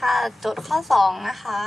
ค่ะ โจทย์ข้อ 2 นะคะ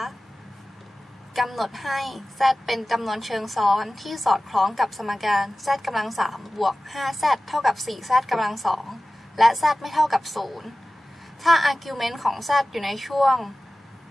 กำหนดให้ z เป็นจำนวนเชิงซ้อนที่สอดคล้องกับสมการ z กำลัง3บวก 5z เท่ากับ 4z กำลัง 2 และ z ไม่เท่ากับ 0 ถ้า argument ของ z อยู่ในช่วง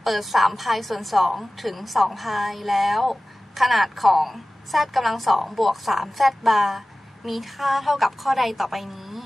เปิด3พายส่วน 2 ถึง2พายแล้ว ขนาดของ z กำลัง2บวก 3z บาร์มีค่าเท่ากับข้อใดต่อไปนี้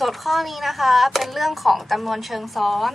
โจทย์ข้อนี้นะคะ เป็นเรื่องของจำนวนเชิงซ้อน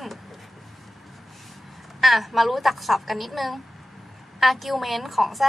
อะ มารู้จักศัพท์กันนิดนึง argument ของ z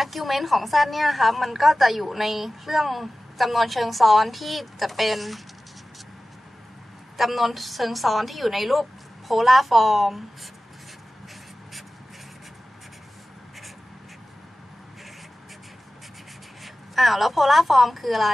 argument ของ z เนี่ยนะคะมันก็จะอยู่ในเรื่องจำนวนเชิงซ้อนที่จะเป็นจำนวนเชิงซ้อนที่อยู่ในรูป polar form อ้าว แล้ว polar form คืออะไร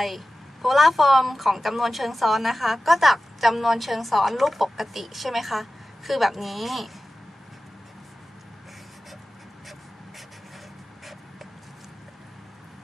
polar form ของจำนวนเชิงซ้อนนะคะ ก็จากจำนวนเชิงซ้อนรูปปกติใช่ไหมคะ คือแบบนี้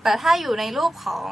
แต่ถ้าอยู่ในรูปของ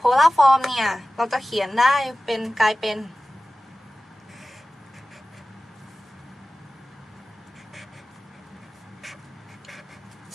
polar form เนี่ย เราจะเขียนได้เป็นกลายเป็น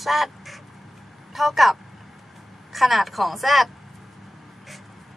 z เท่ากับขนาดของ z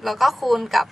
แล้วก็คูณกับ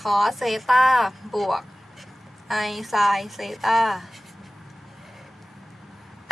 cos เซตาบวก i sin เซตา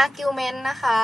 argument นต์นะคะ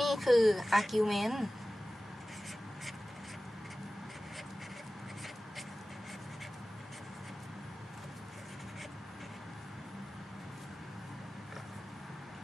นี่คือ argument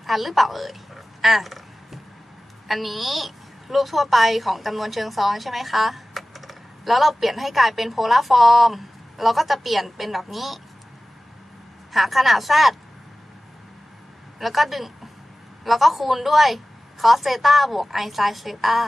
ทันหรือเปล่าเอ่ย อะ อันนี้ รูปทั่วไปของจำนวนเชิงซ้อนใช่ไหมคะ แล้วเราเปลี่ยนให้กลายเป็นโพลาร์ฟอร์ม เราก็จะเปลี่ยนเป็นแบบนี้ หาขนาด z แล้วก็ดึง แล้วก็คูณด้วย cos เซตาบวก i sin เซตา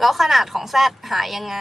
แล้วขนาดของ z หายังไง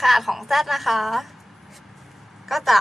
ขนาดของ z นะคะ ก็จะ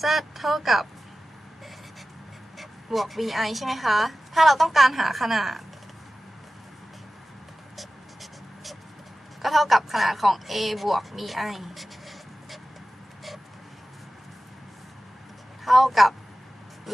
z เท่ากับ บวก vi ใช่ไหมคะ ถ้าเราต้องการหาขนาด ก็เท่ากับขนาดของ a บวก vi เท่ากับ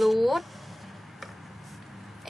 root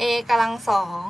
a กำลังสอง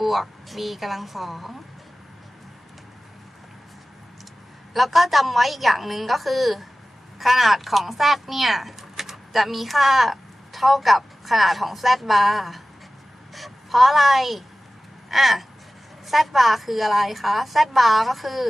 บวก b กำลังสองแล้วก็จำไว้อีกอย่างหนึ่งก็คือ ขนาดของ z เนี่ย จะมีค่า เท่ากับขนาดของ z bar เพราะอะไร อะ z bar คืออะไรคะ z bar ก็คือ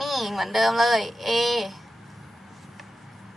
นี่เหมือนเดิมเลย a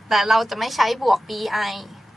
แต่เราจะไม่ใช้บวก bi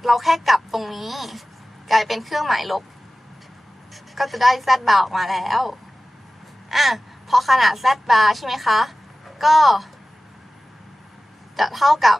เราแค่กลับตรงนี้ กลายเป็นเครื่องหมายลบ ก็จะได้ z bar ออกมาแล้ว อะ พอขนาด z bar ใช่ไหมคะ ก็ จะเท่ากับ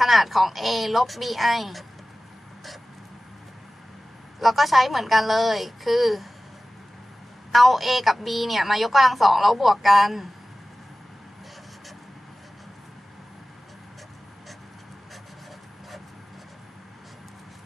ขนาดของ a ลบ bi เราก็ใช้เหมือนกันเลย คือ เอา a กับ b เนี่ย มายกกำลังสองแล้วบวกกัน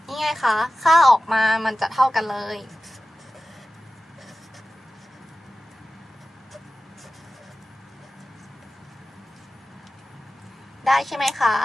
นี่ไงคะ ค่าออกมามันจะเท่ากันเลยได้ใช่ไหมคะ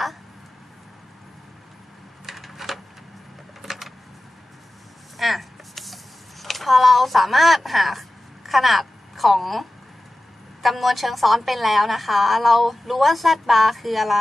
พอเรา สามารถหาขนาดของจำนวนเชิงซ้อนเป็นแล้วนะคะ เรารู้ว่า z bar คืออะไร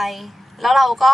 แล้วเราก็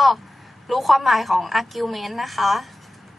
รู้ความหมายของ argument นะคะ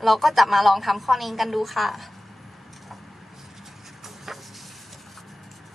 เราก็จะมาลองทำข้อนี้กันดูค่ะ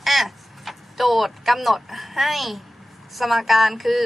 อะโจทย์กำหนดให้สมการคือ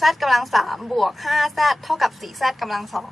z กำลังสามบวก 5z เท่ากับ 4z กำลังสอง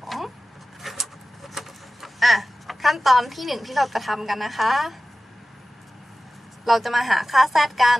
ขั้นตอนที่หนึ่งที่เราจะทำกันนะคะ เราจะมาหาค่า z กัน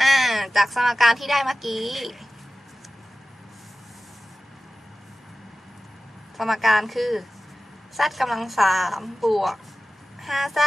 อ่า จากสมการที่ได้เมื่อกี้ สมการคือ z กำลังสามบวก 5z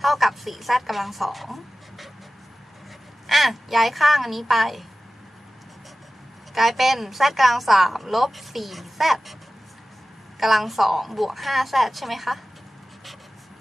เท่ากับ 4z กำลังสองะย้ายข้างอันนี้ไป กลายเป็น z กำลังสามลบสี่ z กำลังสองบวกห้า z ใช่ไหมคะ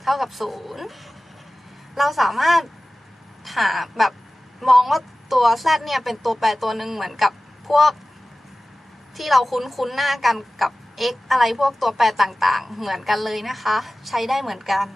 เท่ากับศูนย์เราสามารถหาแบบมองว่าตัว z เนี่ยเป็นตัวแปรตัวหนึ่งเหมือนกับพวกที่เราคุ้นคุ้นๆหน้ากันกับ x อะไรพวกตัวแปรต่างๆ เหมือนกันเลยนะคะ ใช้ได้เหมือนกัน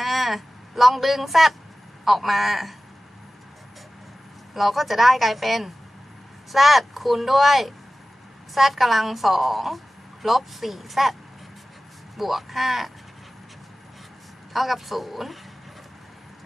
อ่า ลองดึง z ออกมา เราก็จะได้กลายเป็น z คูณด้วย z กำลังสองลบสี่ z บวกห้าเท่ากับศูนย์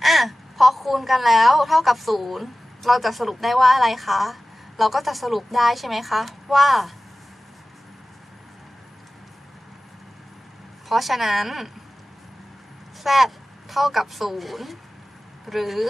อะพอคูณกันแล้วเท่ากับศูนย์เราจะสรุปได้ว่าอะไรคะ เราก็จะสรุปได้ใช่ไหมคะ ว่า เพราะฉะนั้น z เท่ากับศูนย์หรือ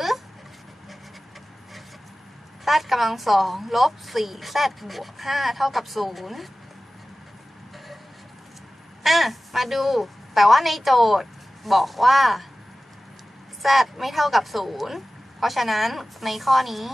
z กำลังสองลบสี่ z บวกห้าเท่ากับศูนย์อะ มาดู แต่ว่าในโจทย์บอกว่า z ไม่เท่ากับศูนย์เพราะฉะนั้นในข้อนี้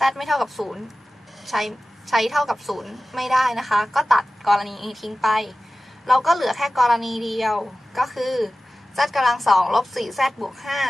z ไม่เท่ากับศูนย์ใช้ใช้เท่ากับศูนย์ไม่ได้นะคะ ก็ตัดกรณีนี้ทิ้งไป เราก็เหลือแค่กรณีเดียวก็คือ z กำลังสองลบสี่ z บวกห้า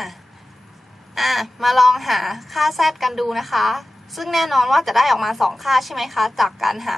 อะ มาลองหาค่า z กันดูนะคะ ซึ่งแน่นอนว่าจะได้ออกมา 2 ค่าใช่ไหมคะ จากการหา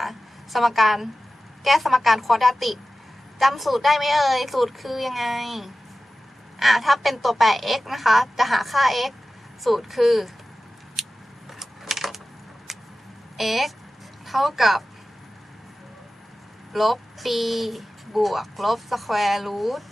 สมการแก้สมการควอดราติกจำสูตรได้ไหมเอ่ย สูตรคือยังไง อ่าถ้าเป็นตัวแปร x นะคะ จะหาค่า x สูตรคือ x เท่ากับ ลบ b บวก ลบสแควร์รูท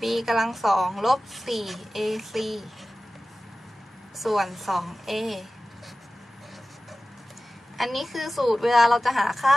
b กำลังสองลบ 4 ac ส่วน 2a อันนี้คือสูตรเวลาเราจะหาค่า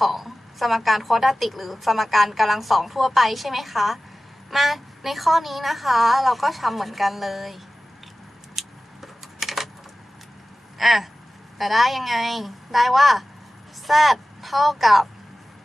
ของสมการโคดาติก หรือสมการกำลังสองทั่วไปใช่ไหมคะ มาในข้อนี้นะคะ เราก็ทำเหมือนกันเลย อะแต่ได้ยังไง ได้ว่า z เท่ากับ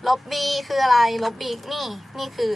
ลบ b คืออะไร ลบ b นี่ นี่คือ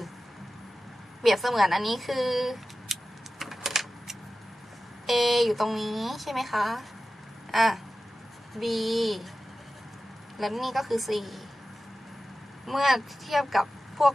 เปรียบเสมือนอันนี้คือ a อยู่ตรงนี้ใช่ไหมคะ อะ b แล้วนี่ก็คือ c เมื่อเทียบกับพวก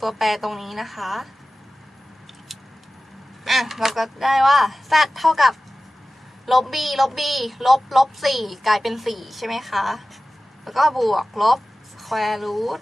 ตัวแปรตรงนี้นะคะ อะ เราก็ได้ว่า z เท่ากับ ลบ b ลบ b ลบ ลบสี่กลายเป็นสี่ใช่ไหมคะ แล้วก็บวกลบ square root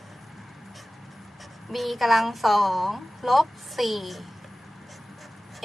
b กำลังสองลบสี่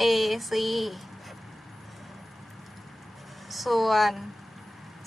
ac ส่วน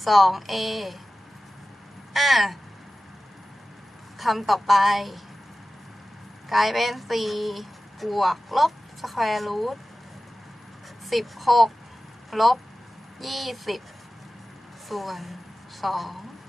2a อะทำต่อไป กลายเป็น4บวก ลบสแควร์รูท16ลบ20ส่วน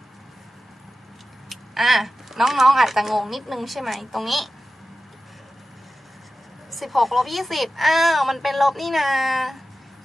2อะ น้องๆอาจจะงงนิดนึงใช่ไหม ตรงนี้16ลบ20อ้าว มันเป็นลบนี่นา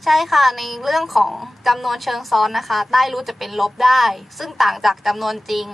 ใช่ค่ะในเรื่องของจำนวนเชิงซ้อนนะคะได้รู้จะเป็นลบได้ ซึ่งต่างจากจำนวนจริง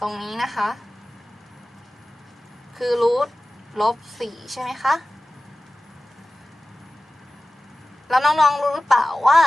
ตรงนี้นะคะ คือรูทลบสี่ใช่ไหมคะ แล้วน้องๆรู้หรือเปล่าว่า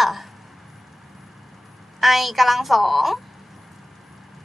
i กำลังสอง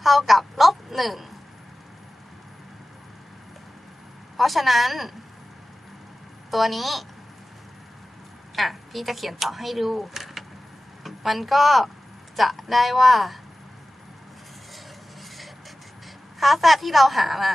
เท่ากับลบหนึ่งเพราะฉะนั้น ตัวนี้ อะ พี่จะเขียนต่อให้ดู มันก็จะได้ว่า ค่าแซที่เราหามา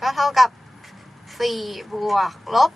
ก็เท่ากับ4บวกลบ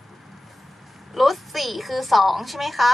รูท4คือ2ใช่ไหมคะ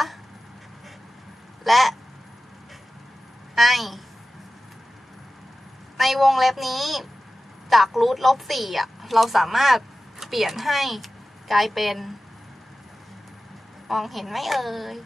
และ i ในวงเล็บนี้ จากรูทลบ4อะ เราสามารถเปลี่ยนให้กลายเป็น มองเห็นไหมเอ่ย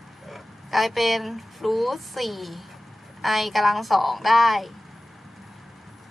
กลายเป็นรูทสี่ไอกำลังสองได้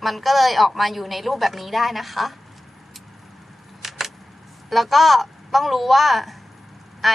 มันก็เลยออกมาอยู่ในรูปแบบนี้ได้นะคะ แล้วก็ต้องรู้ว่า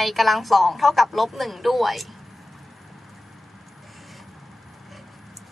i กำลังสองเท่ากับลบหนึ่งด้วย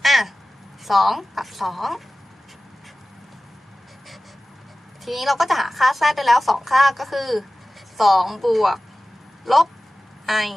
อะสองกับสองทีนี้เราก็จะหาค่าแซดได้แล้วสองค่าก็คือสองบวก ลบ i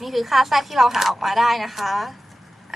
นี่คือค่าแซดที่เราหาออกมาได้นะคะ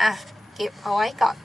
อะ เก็บเอาไว้ก่อน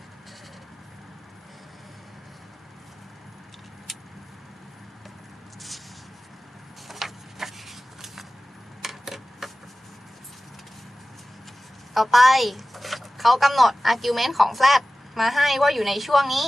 ต่อไป เขากำหนด argument ของ z มาให้ว่าอยู่ในช่วงนี้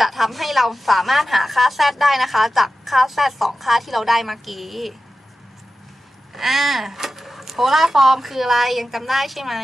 จะทำให้เราสามารถหาค่า z ได้นะคะ จากค่า z สองค่าที่เราได้เมื่อกี้ อ่าโพลาร์ฟอร์มคืออะไรยังจำได้ใช่ไหม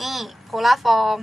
นี่โพลาร์ฟอร์ม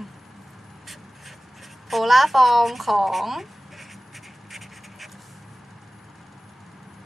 โพลาร์ฟอร์มของ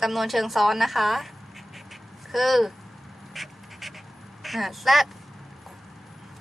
จำนวนเชิงซ้อนนะคะ คือ z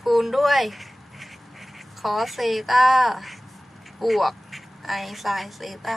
คูณด้วย cos เซตาบวก i sin เซตา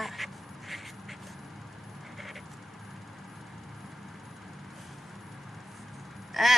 อะ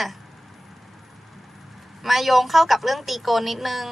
มาโยงเข้ากับเรื่องตีโกนนิดนึง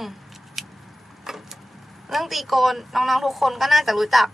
เรื่องตีโกนน้องๆทุกคนก็น่าจะรู้จัก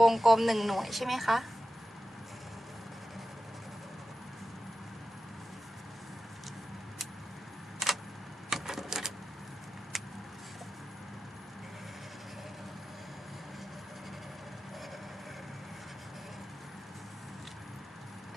วงกลมหนึ่งหน่วยใช่ไหมคะ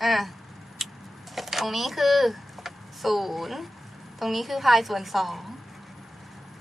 อะ ตรงนี้คือศูนย์ ต รงนี้คือพายส่วนสอง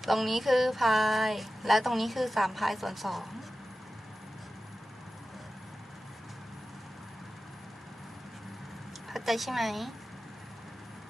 ตรงนี้คือพาย และตรงนี้คือสามพายส่วนสองเข้าใจใช่ไหม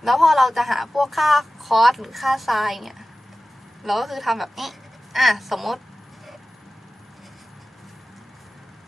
แล้วพอเราจะหาพวกค่าคอสหรือค่าไซน์เนี่ย เราก็คือทำแบบนี้ อะ สมมติ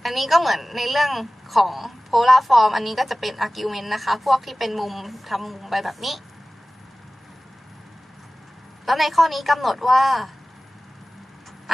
อันนี้ก็เหมือนในเรื่องของ polar form อันนี้ก็จะเป็น argument นะคะ พวกที่เป็นมุมทำมุมไปแบบนี้ แล้วในข้อนี้กำหนดว่า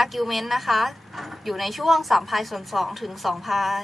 argument นะคะ อยู่ในช่วง3พายส่วน2ถึง2พาย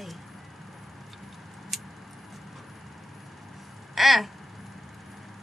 อะ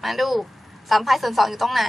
มาดู3พายส่วน2อยู่ตรงไหน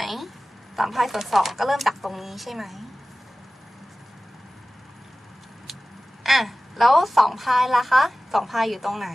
3พายส่วน2ก็เริ่มจากตรงนี้ใช่ไหมอะ แล้วสองพายล่ะคะสองพายอยู่ตรงไหน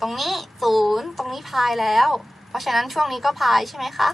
ตรงนี้ศูนย์ตรงนี้พายแล้ว เพราะฉะนั้นช่วงนี้ก็พายใช่ไหมคะ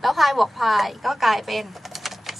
แล้วพายบวกพายก็กลายเป็น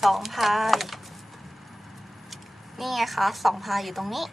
สองพาย นี่ไงคะสองพายอยู่ตรงนี้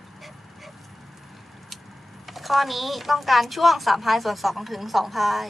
ข้อนี้ต้องการช่วงสามพายส่วนสองถึงสองพาย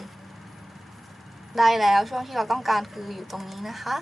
ได้แล้วช่วงที่เราต้องการคืออยู่ตรงนี้นะคะ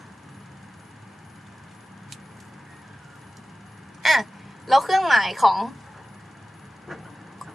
อะแล้วเครื่องหมายของ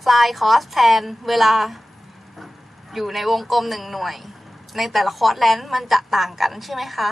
sin cos tan เวลาอยู่ในวงกลมหนึ่งหน่วย ในแต่ละคอร์สแลนด์มันจะต่างกันใช่ไหมคะ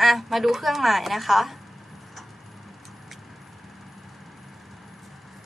อะ มาดูเครื่องหมายนะคะ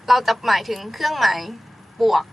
เราจะหมายถึงเครื่องหมายบวก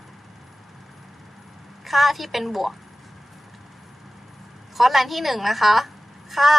ค่าที่เป็นบวก คอร์สแลนด์ที่หนึ่งนะคะ ค่า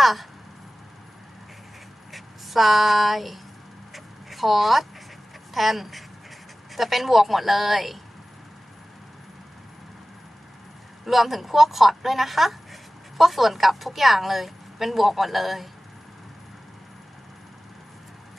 sin คอสแทนจะเป็นบวกหมดเลย รวมถึงพวกคอร์ดด้วยนะคะ พวกส่วนกลับทุกอย่างเลย เป็นบวกหมดเลย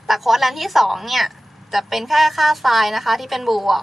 แต่คอร์สแลนที่สองเนี่ย จะเป็นแค่ค่าไซน์นะคะ ที่เป็นบวก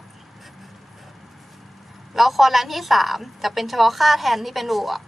แล้วคอร์สแลนที่สามจะเป็นเฉพาะค่าแทนที่เป็นบวก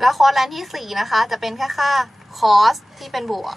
แล้วคอร์สแลนที่สี่นะคะ จะเป็นแค่ค่าคอสที่เป็นบวก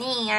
นี่ไง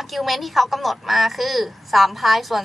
argument ที่เขากำหนดมาคือ3พายส่วน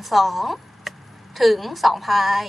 2 ถึง2พาย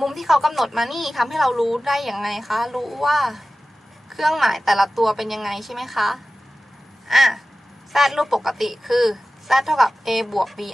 มุมที่เขากำหนดมานี่ทำให้เรารู้ได้อย่างไงคะ รู้ว่าเครื่องหมายแต่ละตัวเป็นยังไงใช่ไหมคะอะ z รูปปกติคือ z เท่ากับ a บวก bi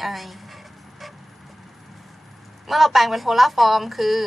เมื่อเราแปลงเป็นโพลาร์ฟอร์มคือ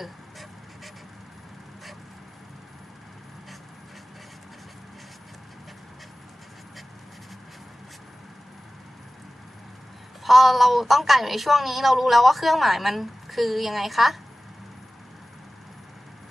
เราต้องการอยู่ในช่วงนี้เรารู้แล้วว่าเครื่องหมายมันคือยังไงคะ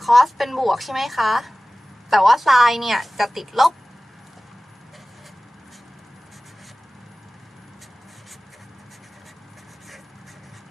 คอสเป็นบวกใช่ไหมคะ แต่ว่าไซน์เนี่ยจะติดลบ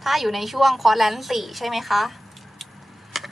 ถ้าอยู่ในช่วงคอสแลนสี่ใช่ไหมคะ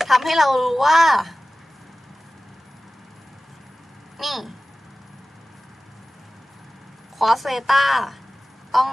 ทำให้เรารู้ว่า นี่คอสเซต้าต้อง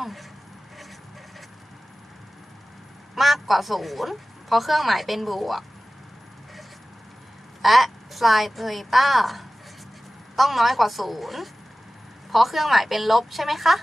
มากกว่าศูนย์เพราะเครื่องหมายเป็นบวก และ sin เซต้าต้องน้อยกว่าศูนย์เพราะเครื่องหมายเป็นลบใช่ไหมคะ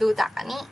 ดูจากอันนี้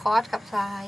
cos กับ sin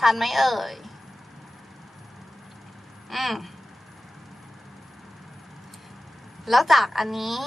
ทันไหมเอ่ย อืม แล้วจากอันนี้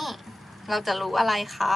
เราจะรู้อะไรคะ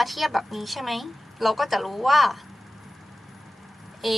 มื่อเอามาเทียบแบบนี้ใช่ไหม เราก็จะรู้ว่า a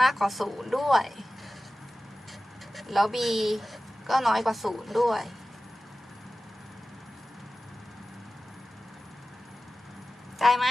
มากกว่าศูนย์ด้วย แล้ว b ก็น้อยกว่าศูนย์ด้วย ได้ไหม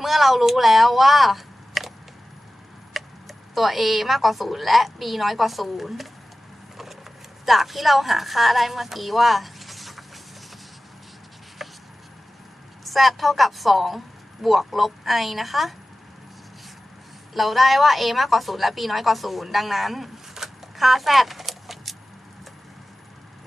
เมื่อเรารู้แล้วว่า ตัว a มากกว่าศูนย์และ b น้อยกว่าศูนย์ จากที่เราหาค่าได้เมื่อกี้ว่า z เท่ากับสองบวกลบ i นะคะ เราได้ว่า a มากกว่าศูนย์และ b น้อยกว่าศูนย์ดังนั้น ค่า z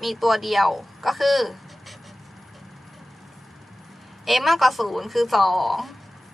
มีตัวเดียวก็คือ a มากกว่าศูนย์คือสอง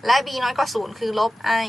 และ b น้อยกว่าศูนย์คือลบ i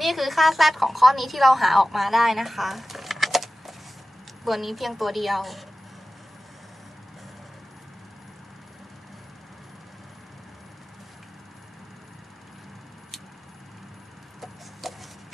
นี่คือค่า z ของข้อนี้ที่เราหาออกมาได้นะคะ ตัวนี้เพียงตัวเดียว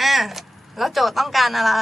อะ แล้วโจทย์ต้องการอะไร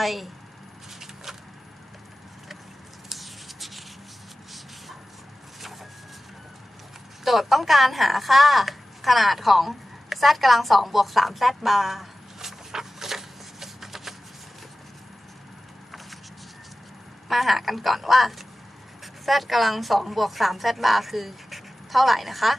โจทย์ต้องการหาค่าขนาดของ z กำลังสองบวกสาม z บาร์ มาหากันก่อนว่า z กำลังสองบวกสาม z บาร์คือเท่าไหร่นะคะ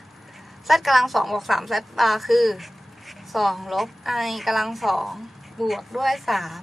z กำลังสองบวกสาม z บาร์คือสองลบ i กำลังสองบวกด้วยสาม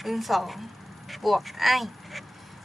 เป็นสองบวก i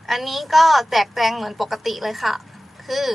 อันนี้ก็แจกแจงเหมือนปกติเลยค่ะ คือ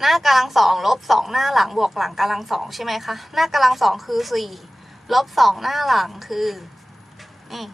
หน้ากำลังสองลบสองหน้าหลังบวกหลังกำลังสองใช่ไหมคะ หน้ากำลังสองคือสี่ลบสองหน้าหลังคือนี่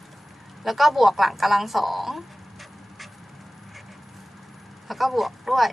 แล้วก็บวกหลังกำลังสอง แล้วก็บวกด้วย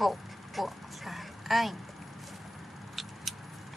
หกบวกสามไอ้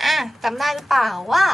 อะจำได้หรือเปล่าว่า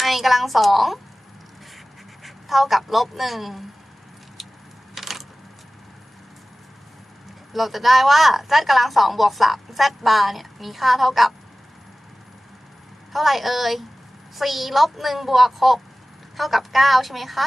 ไอกำลังสองเท่ากับลบหนึ่งเราจะได้ว่า z กำลังสองบวกสาม z บาร์เนี่ย มีค่าเท่ากับ เท่าไหร่เอ่ยสี่ลบหนึ่งบวกหกเท่ากับเก้าใช่ไหมคะ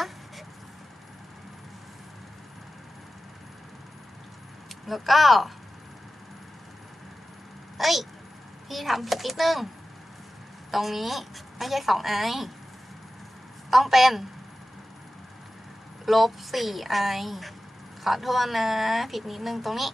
แล้วก็ เอ้ย พี่ทำผิดนิดนึง ตรงนี้ไม่ใช่สองไอ ต้องเป็น ลบสี่ไอ ขอโทษนะ ผิดนิดนึงตรงนี้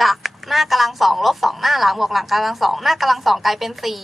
จากหน้ากำลังสองลบสองหน้าหลังบวกหลังกำลังสองหน้ากำลังสองกลายเป็นสี่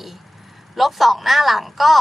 ลบสองหน้าหลังก็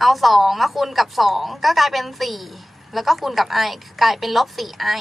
เอาสองมาคูณกับสองก็กลายเป็นสี่ แล้วก็คูณกับ i กลายเป็นลบสี่ i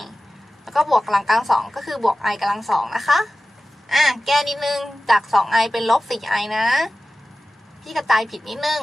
แล้วก็บวกหลังกำลังสองก็คือบวก i กำลังสองนะคะ อะ แก้นิดนึง จากสอง i เป็นลบสี่ i นะ พี่กระจายผิดนิดนึง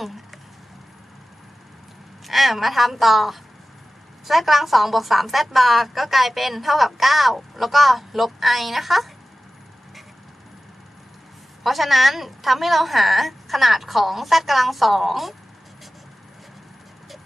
อะ มาทำต่อ z กลางสองบวกสาม z บาร์ก็กลายเป็นเท่ากับเก้าแล้วก็ลบ i นะคะเพราะฉะนั้นทำให้เราหาขนาดของ z กำลังสอง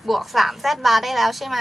บวกสาม z บาร์ได้แล้วใช่ไหม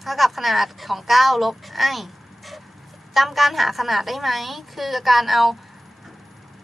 เท่ากับขนาดของเก้าลบ i จำการหาขนาดได้ไหม คือการเอา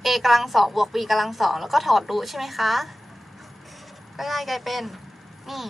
a กำลังสองบวก b กำลังสองแล้วก็ถอดรูทใช่ไหมคะ ก็ได้กลายเป็น นี่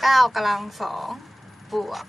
เก้ากำลังสองบวก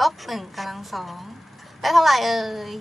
ลบหนึ่งกำลังสองได้เท่าไหร่เอ่ย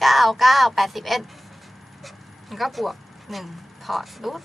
เก้าเก้าแปดสิบเอ็ดมันก็บวกหนึ่งถอดรูท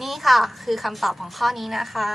นี่ค่ะ คือคำตอบของข้อนี้นะคะ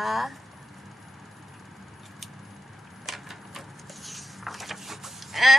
อะ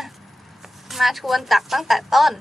มาทวนจากตั้งแต่ต้น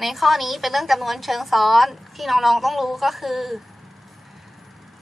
ในข้อนี้เป็นเรื่องจำนวนเชิงซ้อนที่น้องๆต้องรู้ก็คือ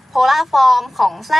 โพลาร์ฟอร์มของ z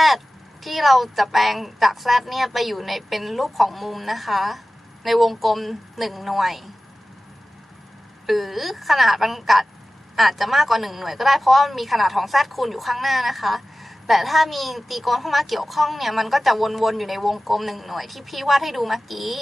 ที่เราจะแปลงจาก z เนี่ยไปอยู่ในเป็นรูปของมุมนะคะ ในวงกลมหนึ่งหน่วย หรือขนาดมันกัด อาจจะมากกว่าหนึ่งหน่วยก็ได้เพราะว่ามีขนาดของ z คูณอยู่ข้างหน้านะคะ แต่ถ้ามีตรีโกณเข้ามาเกี่ยวข้องเนี่ยมันก็จะวนๆอยู่ในวงกลมหนึ่งหน่วยที่พี่วาดให้ดูเมื่อกี้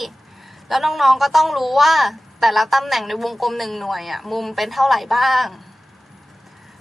แล้วน้องๆก็ต้องรู้ว่าแต่ละตำแหน่งในวงกลมหนึ่งหน่วยอะมุมเป็นเท่าไหร่บ้าง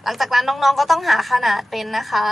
หลังจากนั้นน้องๆก็ต้องหาขนาดเป็นนะคะ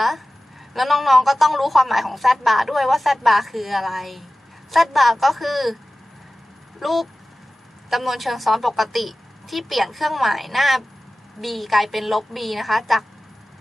แล้วน้องๆก็ต้องรู้ความหมายของ z bar ด้วยว่า z bar คืออะไร z bar ก็คือ รูปจำนวนเชิงซ้อนปกติที่เปลี่ยนเครื่องหมายหน้า b กลายเป็นลบ b นะคะ จาก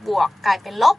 บวกกลายเป็นลบ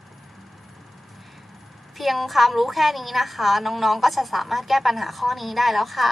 เพียงความรู้แค่นี้นะคะ น้องๆก็จะสามารถแก้ปัญหาข้อนี้ได้แล้วค่ะ